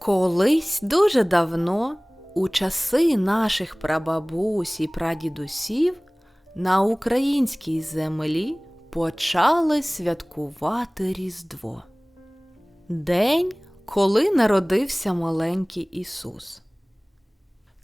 Колись дуже давно, у часи наших прабабусь і прадідусів, на українській землі почали святкувати Різдво. День, коли народився маленький Ісус.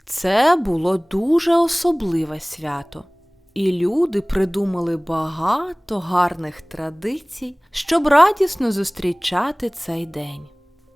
Це було дуже особливе свято, і люди придумали багато гарних традицій, щоб радісно зустрічати цей день.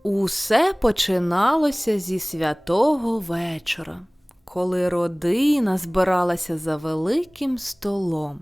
Усе починалося зі святого вечора, коли родина збиралася за великим столом.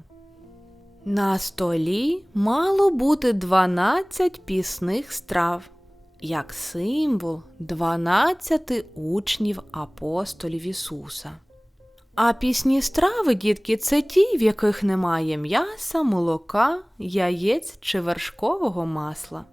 На столі мало бути 12 пісних страв, як символ 12 учнів апостолів Ісуса. А пісні страви, дітки, це ті, в яких немає м'яса, молока, яєць чи вершкового масла.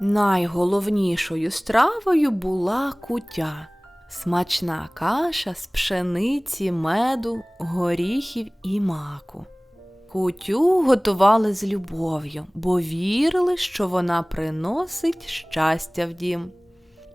Найголовнішою стравою була кутя смачна каша з пшениці, меду, горіхів і маку. Кутю готували з любов'ю, бо вірили, що вона приносить щастя в дім.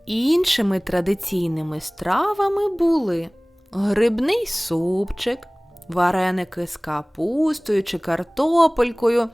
Іншими традиційними стравами були грибний супчик, вареники з капустою чи картопелькою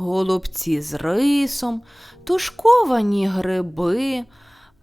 голубці з рисом, тушковані гриби,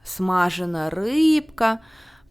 смажена рибка,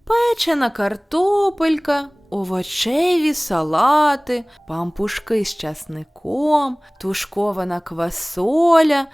печена картопелька, овочеві салати, пампушки з часником, тушкована квасоля,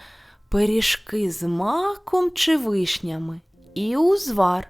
пиріжки з маком чи вишнями і узвар.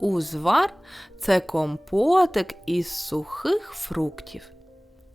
Узвар це компотик із сухих фруктів.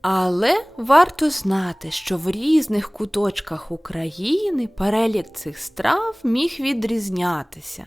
Але варто знати, що в різних куточках України перелік цих страв міг відрізнятися.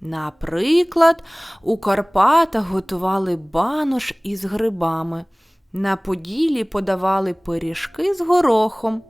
Наприклад, у Карпатах готували банош із грибами, на Поділі подавали пиріжки з горохом,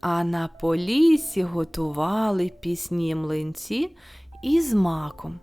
а на Полісі готували пісні млинці із маком.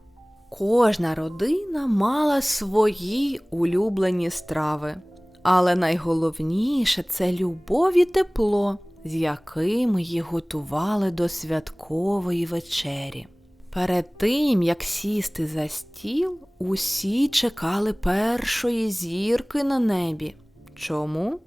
Кожна родина мала свої улюблені страви. Але найголовніше це любов і тепло, з якими їх готували до святкової вечері. Перед тим, як сісти за стіл, усі чекали першої зірки на небі. Чому?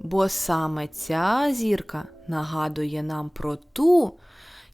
Бо саме ця зірка нагадує нам про ту,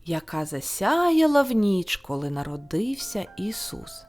яка засяяла в ніч, коли народився Ісус.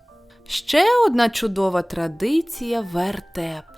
Ще одна чудова традиція вертеп.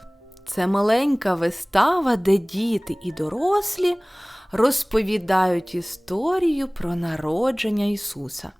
Це маленька вистава, де діти і дорослі розповідають історію про народження Ісуса.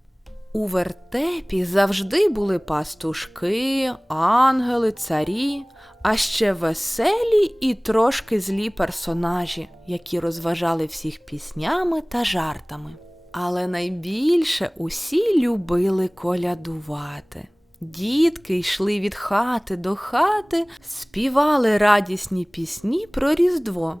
У вертепі завжди були пастушки, ангели, царі, а ще веселі і трошки злі персонажі, які розважали всіх піснями та жартами. Але найбільше усі любили колядувати. Дітки йшли від хати до хати, співали радісні пісні про Різдво,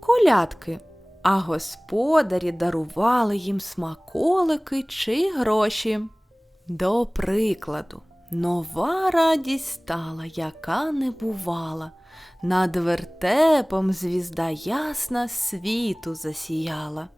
колядки, а господарі дарували їм смаколики чи гроші. До прикладу, нова радість стала, яка не бувала. Над вертепом звізда ясна світу засіяла.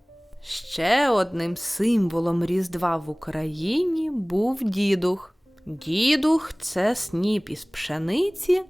Ще одним символом Різдва в Україні був дідух. Дідух це сніп із пшениці,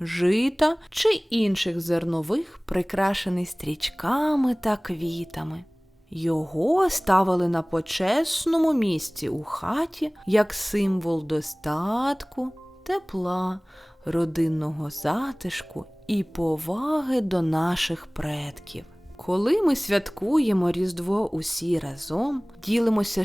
жита чи інших зернових, прикрашений стрічками та квітами. Його ставили на почесному місці у хаті як символ достатку, тепла, родинного затишку і поваги до наших предків. Коли ми святкуємо Різдво усі разом, ділимося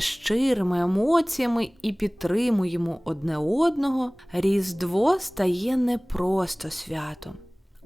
щирими емоціями і підтримуємо одне одного, Різдво стає не просто святом,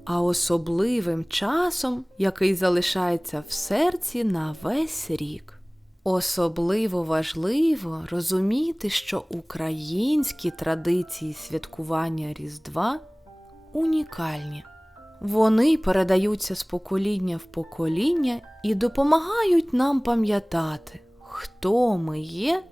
а особливим часом, який залишається в серці на весь рік. Особливо важливо розуміти, що українські традиції святкування Різдва унікальні. Вони передаються з покоління в покоління і допомагають нам пам'ятати, хто ми є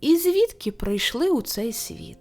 і звідки прийшли у цей світ.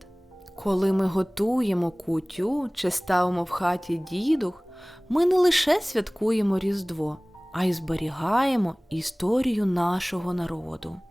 Коли ми готуємо кутю чи ставимо в хаті дідух, ми не лише святкуємо Різдво, а й зберігаємо історію нашого народу.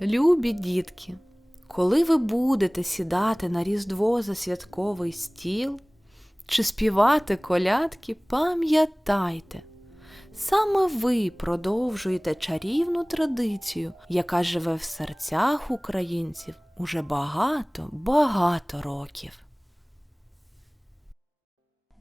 Любі дітки! Коли ви будете сідати на Різдво за святковий стіл чи співати колядки, пам'ятайте, саме ви продовжуєте чарівну традицію, яка живе в серцях українців уже багато, багато років.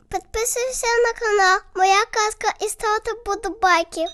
Підписуйся на канал Моя казка і ставте подобайки.